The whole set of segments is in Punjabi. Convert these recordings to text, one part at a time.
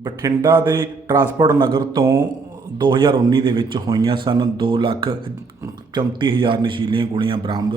ਬਠਿੰਡਾ ਦੇ ਟਰਾਂਸਪੋਰਟ ਨਗਰ ਤੋਂ 2019 ਦੇ ਵਿੱਚ ਹੋਈਆਂ ਸਨ 2 ਲੱਖ 34 ਹਜ਼ਾਰ ਨਸ਼ੀਲੀਆਂ ਗੋਲੀਆਂ ਬਰਾਮਦ।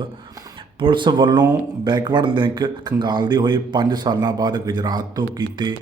ਪੁਲਿਸ ਵੱਲੋਂ ਬੈਕਵਰਡ ਲਿੰਕ ਖੰਗਾਲਦੇ ਹੋਏ 5 ਸਾਲਾਂ ਬਾਅਦ ਗੁਜਰਾਤ ਤੋਂ ਕੀਤੇ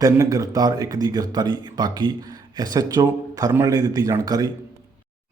ਤਿੰਨ ਗ੍ਰਿਫਤਾਰ, ਇੱਕ ਦੀ ਗ੍ਰਿਫਤਾਰੀ ਬਾਕੀ। ਐਸਐਚਓ ਥਰਮਲ ਨੇ ਦਿੱਤੀ ਜਾਣਕਾਰੀ।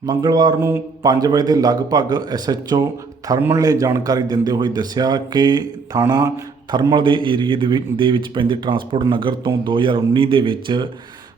ਮੰਗਲਵਾਰ ਨੂੰ 5 ਵਜੇ ਦੇ ਲਗਭਗ ਐਸਐਚਓ ਥਰਮਲ ਨੇ ਜਾਣਕਾਰੀ ਦਿੰਦੇ ਹੋਏ ਦੱਸਿਆ ਕਿ ਥਾਣਾ ਥਰਮਲ ਦੇ ਏਰੀਏ ਦੇ ਵਿੱਚ ਦੇ ਵਿੱਚ ਪੈਂਦੇ ਟਰਾਂਸਪੋਰਟ ਨਗਰ ਤੋਂ 2019 ਦੇ ਵਿੱਚ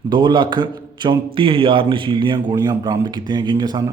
2 ਲੱਖ 34 ਹਜ਼ਾਰ ਨਸ਼ੀਲੀਆਂ ਗੋਲੀਆਂ ਬਰਾਮਦ ਕੀਤੀਆਂ ਗਈਆਂ ਸਨ,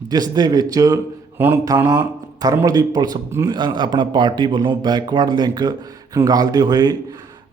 ਜਿਸ ਦੇ ਵਿੱਚ ਹੁਣ ਥਾਣਾ ਥਰਮਲ ਦੀ ਪੁਲਿਸ ਆਪਣਾ ਪਾਰਟੀ ਵੱਲੋਂ ਬੈਕਵਰਡ ਲਿੰਕ ਖੰਗਾਲਦੇ ਹੋਏ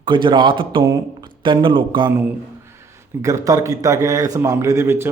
ਗੁਜਰਾਤ ਤੋਂ ਤਿੰਨ ਲੋਕਾਂ ਨੂੰ ਗ੍ਰਿਫਤਾਰ ਕੀਤਾ ਗਿਆ। ਇਸ ਮਾਮਲੇ ਦੇ ਵਿੱਚ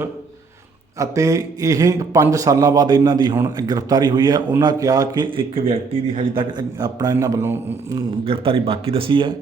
ਅਤੇ ਇਹ 5 ਸਾਲਾਂ ਬਾਅਦ ਇਹਨਾਂ ਦੀ ਹੁਣ ਗ੍ਰਿਫਤਾਰੀ ਹੋਈ ਹੈ। ਉਹਨਾਂ ਕਿਹਾ ਕਿ ਇੱਕ ਵਿਅਕਤੀ ਦੀ ਹਜੇ ਤੱਕ ਆਪਣਾ ਇਹਨਾਂ ਵੱਲੋਂ ਗ੍ਰਿਫਤਾਰੀ ਬਾਕੀ ਦੱਸੀ ਹੈ।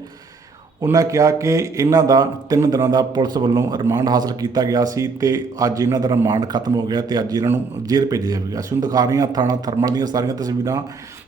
ਉਹਨਾਂ ਕਿਹਾ ਕਿ ਇਹਨਾਂ ਦਾ ਤਿੰਨ ਦਿਨਾਂ ਦਾ ਪੁਲਿਸ ਵੱਲੋਂ ਰਿਮਾਂਡ ਹਾਸਲ ਕੀਤਾ ਗਿਆ ਸੀ ਤੇ ਅੱਜ ਇਹਨਾਂ ਦਾ ਰਿਮਾਂਡ ਖਤਮ ਹੋ ਗਿਆ ਤੇ ਅੱਜ ਇਹਨਾਂ ਨੂੰ ਜੇਲ੍ਹ ਭੇਜਿਆ ਜਾਵੇਗਾ ਅਸੀਂ ਹੁਣ ਦਿਖਾ ਰਹੇ ਹਾਂ ਥਾਣਾ ਥਰਮਲ ਦੀਆਂ ਸਾਰੀਆਂ ਤਸਵੀਰਾਂ,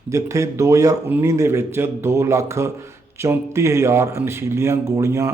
ਜਿੱਥੇ 2019 ਦੇ ਵਿੱਚ 2 ਲੱਖ 34 ਹਜ਼ਾਰ ਨਸ਼ੀਲੀਆਂ ਗੋਲੀਆਂ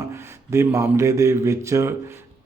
ਦੇ ਮਾਮਲੇ ਦੇ ਵਿੱਚ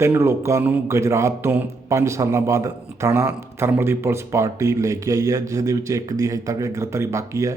ਤਿੰਨ ਲੋਕਾਂ ਨੂੰ ਗੁਜਰਾਤ ਤੋਂ 5 ਸਾਲਾਂ ਬਾਅਦ ਥਾਣਾ ਥਰਮਲ ਦੀ ਪੁਲਿਸ ਪਾਰਟੀ ਲੈ ਕੇ ਆਈ ਹੈ, ਜਿਸ ਦੇ ਵਿੱਚ ਇੱਕ ਦੀ ਹਜੇ ਤੱਕ ਗ੍ਰਿਫਤਾਰੀ ਬਾਕੀ ਹੈ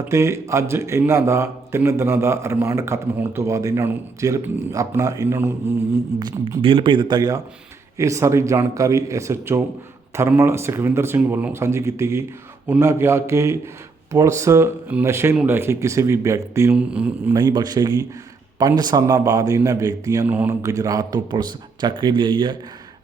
ਅਤੇ ਅੱਜ ਇਹਨਾਂ ਦਾ ਤਿੰਨ ਦਿਨਾਂ ਦਾ ਰਿਮਾਂਡ ਖਤਮ ਹੋਣ ਤੋਂ ਬਾਅਦ ਇਹਨਾਂ ਨੂੰ ਜੇਲ੍ਹ, ਆਪਣਾ ਇਹਨਾਂ ਨੂੰ ਜੇਲ੍ਹ ਭੇਜ ਦਿੱਤਾ ਗਿਆ। ਇਹ ਸਾਰੀ ਜਾਣਕਾਰੀ ਐਸਐਚਓ ਥਰਮਲ ਸੁਖਵਿੰਦਰ ਸਿੰਘ ਵੱਲੋਂ ਸਾਂਝੀ ਕੀਤੀ ਗਈ। ਉਹਨਾਂ ਕਿਹਾ ਕਿ ਪੁਲਿਸ ਨਸ਼ੇ ਨੂੰ ਲੈ ਕੇ ਕਿਸੇ ਵੀ ਵਿਅਕਤੀ ਨੂੰ ਨਹੀਂ ਬਖਸ਼ੇਗੀ। 5 ਸਾਲਾਂ ਬਾਅਦ ਇਹਨਾਂ ਵਿਅਕਤੀਆਂ ਨੂੰ ਹੁਣ ਗੁਜਰਾਤ ਤੋਂ ਪੁਲਿਸ ਚੱਕ ਕੇ ਲਿਆਈ ਹੈ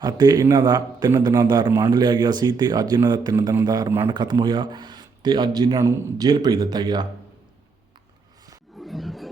ਅਤੇ ਇਹਨਾਂ ਦਾ ਤਿੰਨ ਦਿਨਾਂ ਦਾ ਰਿਮਾਂਡ ਲਿਆ ਗਿਆ ਸੀ ਤੇ ਅੱਜ ਇਹਨਾਂ ਦਾ ਤਿੰਨ ਦਿਨਾਂ ਦਾ ਰਿਮਾਂਡ ਖਤਮ ਹੋਇਆ ਤੇ ਅੱਜ ਇਹਨਾਂ ਨੂੰ ਜੇਲ੍ਹ ਭੇਜ ਦਿੱਤਾ ਗਿਆ।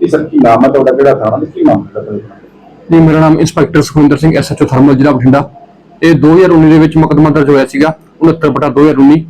ਇਹ ਸਰ ਕੀ ਨਾਮ ਹੈ ਤੁਹਾਡਾ? ਕਿਹੜਾ ਥਾਣਾ? ਤੇ ਕੀ ਮਾਮਲਾ ਹੈ ਤੁਹਾਡਾ? ਜੀ ਮੇਰਾ ਨਾਮ inspector Sukhwinder Singh SHO thermal ਜ਼ਿਲ੍ਹਾ ਬਠਿੰਡਾ। ਇਹ 2019 ਦੇ ਵਿੱਚ ਮੁਕੱਦਮਾ ਦਰਜ ਹੋਇਆ ਸੀਗਾ 69 ਬਟਾ 2019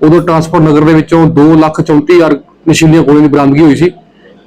ਉਦੋਂ ਟਰਾਂਸਪੋਰਟ ਨਗਰ ਦੇ ਵਿੱਚੋਂ 2,34,000 ਨਸ਼ੀਲੀਆਂ ਗੋਲੀਆਂ ਦੀ ਬਰਾਮਦਗੀ ਹੋਈ ਸੀ।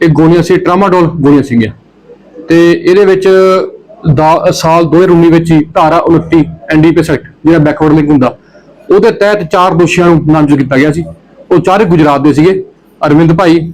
ਇਹ ਗੋਲੀਆਂ ਸੀ ਟਰਾਮਾਡੋਲ ਗੋਲੀਆਂ ਸੀਗੀਆਂ। ਤੇ ਇਹਦੇ ਵਿੱਚ ਦਾ- ਸਾਲ 2019 ਵਿੱਚ ਹੀ ਧਾਰਾ 29 ਐਨਡੀਪੀਐਸ ਸੈਕਟ ਜਿਹੜਾ ਬੈਕਵਰਡ ਲਿੰਕ ਹੁੰਦਾ, ਉਹਦੇ ਤਹਿਤ ਚਾਰ ਦੋਸ਼ੀਆਂ ਨੂੰ ਨਾਮਜ਼ਦ ਕੀਤਾ ਗਿਆ ਸੀ। ਉਹ ਚਾਰੇ ਗੁਜਰਾਤ ਦੇ ਸੀਗੇ, ਅਰਵਿੰਦ ਭਾਈ,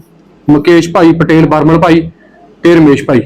ਮੁਕੇਸ਼ ਭਾਈ, ਪਟੇਲ, ਬਰਮਲ ਭਾਈ ਤੇ ਰਮੇਸ਼ ਭਾਈ।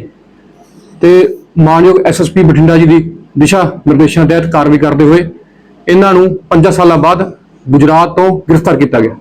ਤੇ ਮਾਨਯੋਗ ਐਸਐਸਪੀ ਬਠਿੰਡਾ ਜੀ ਦੀ ਦਿਸ਼ਾ ਨਿਰਦੇਸ਼ਾਂ ਤਹਿਤ ਕਾਰਵਾਈ ਕਰਦੇ ਹੋਏ, ਇਹਨਾਂ ਨੂੰ 5 ਸਾਲਾਂ ਬਾਅਦ ਗੁਜਰਾਤ ਤੋਂ ਗ੍ਰਿਫਤਾਰ ਕੀਤਾ ਗਿਆ।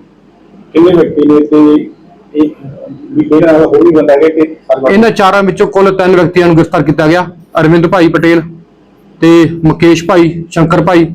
ਕਿੰਨੇ ਵਿਅਕਤੀ ਨੇ ਤੇ ਇੱਕ ਵੀ ਕਿਹੜਾ ਨਾਲ ਹੋਰ ਵੀ ਬੰਦਾ ਹੈ ਕਿ ਸਰਵਾ- ਇਹਨਾਂ ਚਾਰਾਂ ਵਿੱਚੋਂ ਕੁੱਲ ਤਿੰਨ ਵਿਅਕਤੀਆਂ ਨੂੰ ਗ੍ਰਿਫਤਾਰ ਕੀਤਾ ਗਿਆ। ਅਰਵਿੰਦ ਭਾਈ ਪਟੇਲ ਤੇ ਮੁਕੇਸ਼ ਭਾਈ ਸ਼ੰਕਰ ਭਾਈ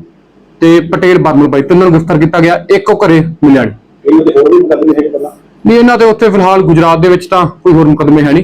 ਤੇ ਪਟੇਲ ਬਰਮਲ ਭਾਈ। ਤਿੰਨਾਂ ਨੂੰ ਗ੍ਰਿਫਤਾਰ ਕੀਤਾ ਗਿਆ। ਇੱਕ ਉਹ ਘਰੇ ਮਿਲਿਆ ਨਹੀਂ ਇਹਨਾਂ ਦੇ ਹੋਰ ਵੀ ਮੁਕੱਦਮੇ ਹੈ ਪਹਿਲਾਂ? ਨਹੀਂ ਇਹਨਾਂ ਦੇ ਉੱਤੇ ਫਿਲਹਾਲ ਗੁਜਰਾਤ ਦੇ ਵਿੱਚ ਤਾਂ ਕੋਈ ਹੋਰ ਮੁਕੱਦਮੇ ਹੈ ਨਹੀਂ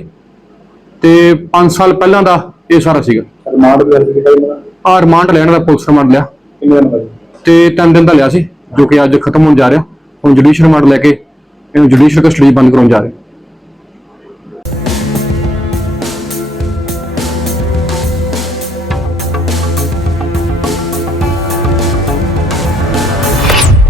ਤੇ 5 ਸਾਲ ਪਹਿਲਾਂ ਦਾ ਇਹ ਸਾਰਾ ਸੀਗਾ। ਰਿਮਾਂਡ ਵੀ ਅਰਜ਼ੀ ਕੀਤਾ ਇਹਨਾਂ ਦਾ ਆ ਰਿਮਾਂਡ ਲੈਣ ਦਾ ਪੁਲਿਸ ਰਿਮਾਂਡ ਲਿਆ। ਕਿੰਨੇ ਤੇ ਤਿੰਨ ਦਿਨ ਦਾ ਲਿਆ ਸੀ ਜੋ ਕਿ ਅੱਜ ਖਤਮ ਹੋਣ ਜਾ ਰਿਹਾ। ਹੁਣ ਜੁਡੀਸ਼ੀਅਲ ਰਿਮਾਂਡ ਲੈ ਕੇ ਇਹਨੂੰ ਜੁਡੀਸ਼ੀਅਲ ਕਸਟਡੀ ਬੰਦ ਕਰਾਉਣ ਜਾ ਰਹੇ